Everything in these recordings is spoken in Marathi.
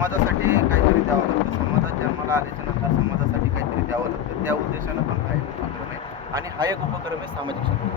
समाजासाठी काहीतरी द्यावं लागतं. समाजात जन्माला आल्याच्यानंतर समाजासाठी काहीतरी द्यावं लागतं. त्या उद्देशानं पण हा एक उपक्रम आहे. आणि हा एक उपक्रम आहे सामाजिक क्षेत्र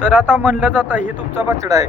तर आता म्हणलं जातं हे तुमचा बछडा आहे.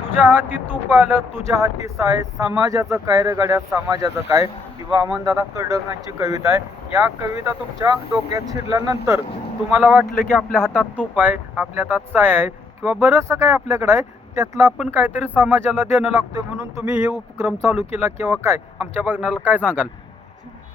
तुझ्या हाती तूप आलं तुझ्या हाती साय. समाजाचं काय रगड्यात समाजाचं काय? किंवा वामनदादा कडकांची कविता आहे. या कविता तुमच्या डोक्यात शिरल्यानंतर तुम्हाला वाटलं की आपल्या हातात तूप आहे आपल्या हातात साय आहे. किंवा बरंचसं काय आपल्याकडे आहे. त्यातलं आपण काहीतरी समाजाला देणं लागतोय म्हणून तुम्ही हे उपक्रम चालू केला किंवा काय? आमच्या बघण्याला काय सांगाल?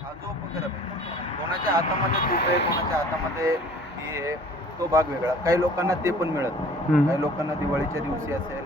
हा जो उपक्रम आहे कोणाच्या हातामध्ये तूप आहे कोणाच्या हातामध्ये हे आहे तो भाग वेगळा. काही लोकांना ते पण मिळत नाही. काही लोकांना दिवाळीच्या दिवशी असेल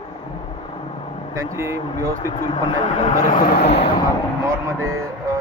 त्यांची व्यवस्थित चूल पण नाही मिळत. बरेचसे लोक मॉलमध्ये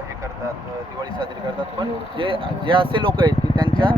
हे करतात दिवाळी साजरी करतात. पण जे जे असे लोक आहेत की त्यांच्या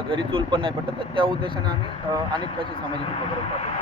घरी चूल पण नाही पडत तर त्या उद्देशाने आम्ही अनेक असे सामाजिक उपक्रम करतो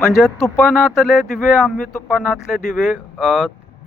म्हणजे तुपानातले दिवे आम्ही तुपानातले दिवे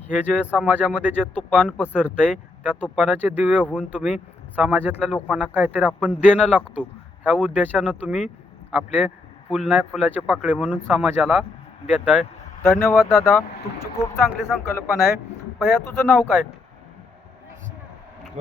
हे जे समाजामध्ये जे तुपान पसरतंय त्या तुपानाचे दिवे होऊन तुम्ही समाजातल्या लोकांना काहीतरी आपण देणं लागतो. ह्या उद्देशानं तुम्ही आपले फुल नाही फुलाचे पाकळे म्हणून समाजाला देताय. धन्यवाद दादा. तुमची खूप चांगली संकल्पना आहे. भैया तुझं नाव काय?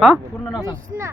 हा? पूर्ण नाव सांग.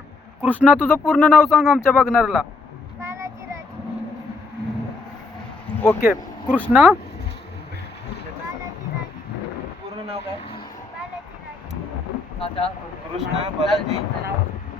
कृष्णा तुझं पूर्ण नाव सांग आमच्या बघणाऱ्याला बालाजी राजे ओके. कृष्णा? पूर्ण नाव काय? बालाजी राजे. कृष्णा बालाजी.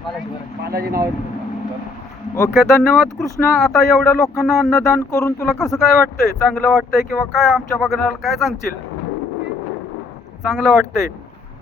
बालाजी बालाजी नाव आहे. ओके धन्यवाद कृष्णा. आता एवढ्या लोकांना अन्नदान करून तुला कसं काय वाटतंय? चांगलं वाटतंय किंवा काय आमच्या बघण्याला काय सांगशील? चांगलं वाटतंय.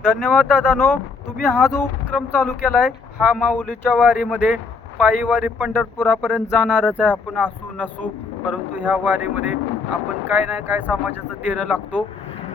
धन्यवाद दादानो. तुम्ही हा जो उपक्रम चालू केलाय हा माऊलीच्या वारीमध्ये पायी वारी पंढरपुरापर्यंत जाणारच आहे आपण असू नसू. परंतु ह्या वारीमध्ये आपण काय नाही काय समाजाचं देणं लागतो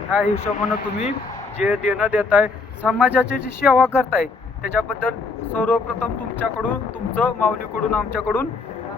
ह्या हिशोबानं तुम्ही जे देणं देताय समाजाची जी सेवा करताय त्याच्याबद्दल सर्वप्रथम तुमच्याकडून तुमचं माऊलीकडून आमच्याकडून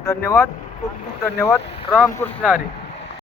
धन्यवाद खूप खूप धन्यवाद. रामकृष्ण हरी.